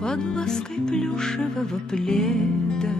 Под лаской плюшевого пледа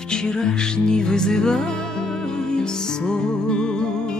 Вчерашний вызываю сон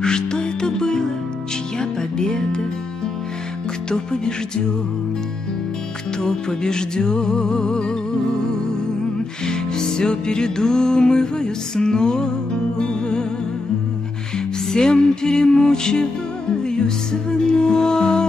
Что это было, чья победа? Кто побежден, кто побежден? Все передумываю снова Всем перемучиваюсь вновь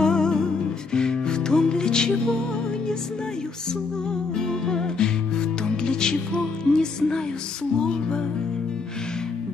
том, для чего не знаю слова В том, для чего не знаю слова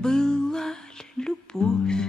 Была ли любовь?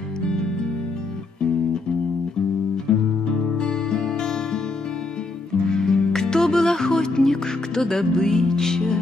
Кто был охотник, кто добыча?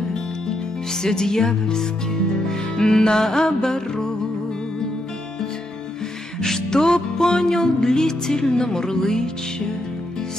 Все дьявольски наоборот. Что понял длительно мурлыча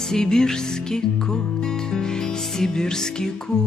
Сибирский кот, сибирский кот.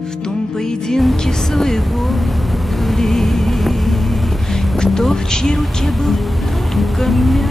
В том поединке своего ли Кто в чьей руке был только мяч.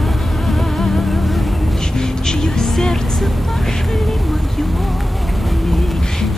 Чье сердце ваше ли мое ли?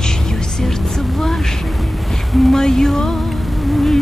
Чье сердце ваше ли мое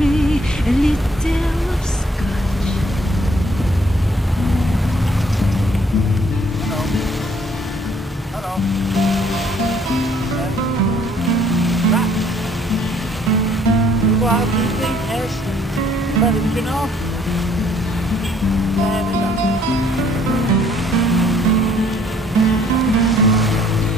ли? Летело И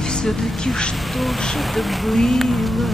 все-таки что же это было?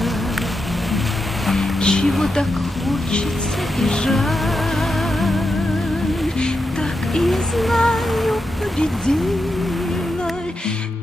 Чего так хочется и жаль? Победила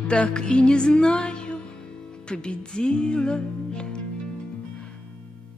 Так и не знаю, победила ль,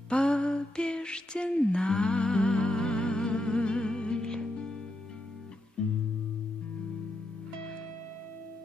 Побеждена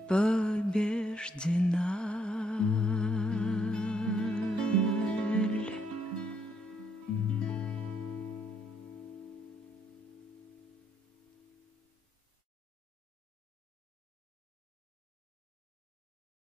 побеждена.